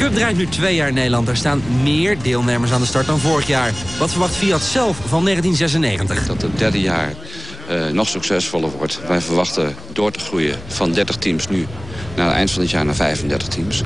Cup draait nu twee jaar in Nederland. Er staan meer deelnemers aan de start dan vorig jaar. Wat verwacht Fiat zelf van 1996? Dat het derde jaar uh, nog succesvoller wordt. Wij verwachten door te groeien van 30 teams nu naar het eind van dit jaar naar 35 teams.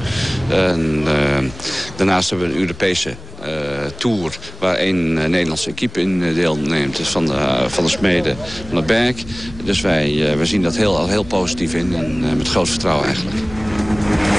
En, uh, daarnaast hebben we een Europese uh, tour waar één Nederlandse equipe in deelneemt. Dus van de, van de Smeden van de Berg. Dus wij, wij zien dat heel, al heel positief in en met groot vertrouwen eigenlijk.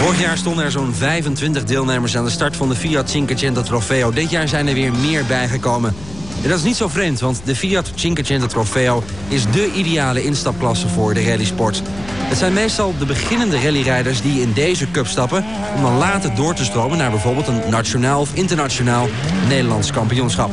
Vorig jaar stonden er zo'n 25 deelnemers aan de start van de Fiat Cinquecento Trofeo. Dit jaar zijn er weer meer bijgekomen. En dat is niet zo vreemd, want de Fiat Cinquecento Trofeo is de ideale instapklasse voor de rallysport. Het zijn meestal de beginnende rallyrijders die in deze cup stappen... om dan later door te stromen naar bijvoorbeeld een nationaal of internationaal Nederlands kampioenschap.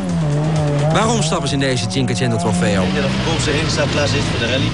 Waarom stappen ze in deze Cinquecento Trofeo? Ik denk dat het de instapklasse is voor de rally.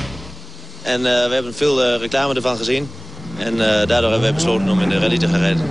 En uh, we hebben veel uh, reclame ervan gezien. En uh, daardoor hebben wij besloten om in de rally te gaan rijden.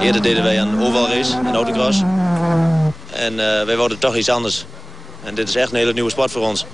Eerder deden wij een oval race, een autocross. En uh, wij wouden toch iets anders. En dit is echt een hele nieuwe sport voor ons.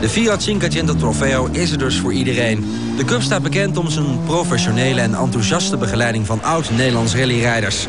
De Fiat Cinquecento Trofeo is er dus voor iedereen. De Cup staat bekend om zijn professionele en enthousiaste begeleiding van oud-Nederlands rallyrijders.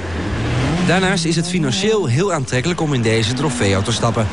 Daarnaast is het financieel heel aantrekkelijk om in deze trofeo te stappen.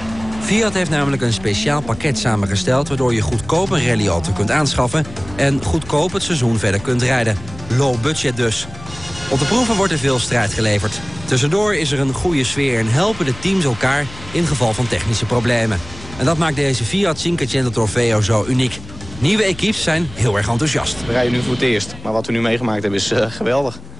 Fiat heeft namelijk een speciaal pakket samengesteld... waardoor je goedkoop een rallyauto kunt aanschaffen... en goedkoop het seizoen verder kunt rijden. Low budget dus. Op de proeven wordt er veel strijd geleverd. Tussendoor is er een goede sfeer en helpen de teams elkaar in geval van technische problemen. En dat maakt deze Fiat Cinquecento Trofeo zo uniek. Nieuwe equipes zijn heel erg enthousiast. We rijden nu voor het eerst, maar wat we nu meegemaakt hebben is uh, geweldig.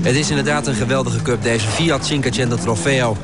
Het is inderdaad een geweldige cup, deze Fiat Cinquecento Trofeo.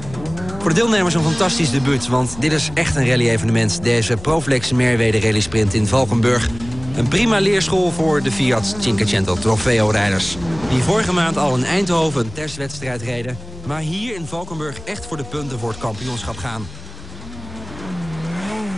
Voor de deelnemers een fantastisch debuut, want dit is echt een rally-evenement. Deze Proflex Merwede Rally Sprint in Valkenburg. Een prima leerschool voor de Fiat Cinquecento Trofeo-rijders. Die vorige maand al in Eindhoven een testwedstrijd reden... maar hier in Valkenburg echt voor de punten voor het kampioenschap gaan.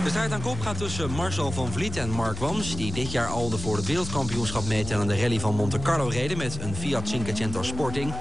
De strijd aan kop gaat tussen Marcel van Vliet en Mark Wams... die dit jaar al de voor het wereldkampioenschap meetellende rally van Monte Carlo reden... met een Fiat Cinquecento Sporting.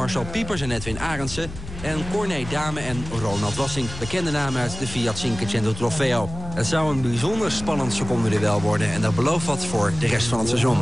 Marcel Piepers en Edwin Arendsen. En Corné Dame en Ronald Wassink, bekende namen uit de Fiat Cinquecento Trofeo. Het zou een bijzonder spannend secondenduel worden... en dat belooft wat voor de rest van het seizoen.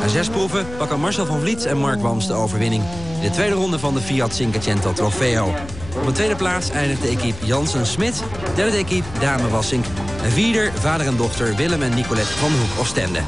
Na zes proeven pakken Marcel van Vliet en Mark Wams de overwinning... in de tweede ronde van de Fiat Cinquecento Trofeo. Op de tweede plaats eindigt de equipe Jansen-Smit, derde equipe Dame Wassink... en vierde vader en dochter Willem en Nicolette van de Hoek Oostende.